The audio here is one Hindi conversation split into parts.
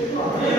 Amen.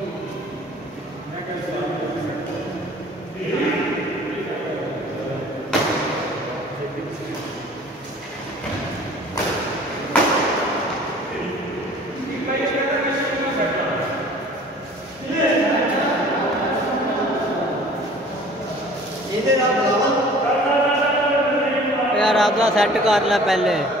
यार अगला सेट कर ले पहले।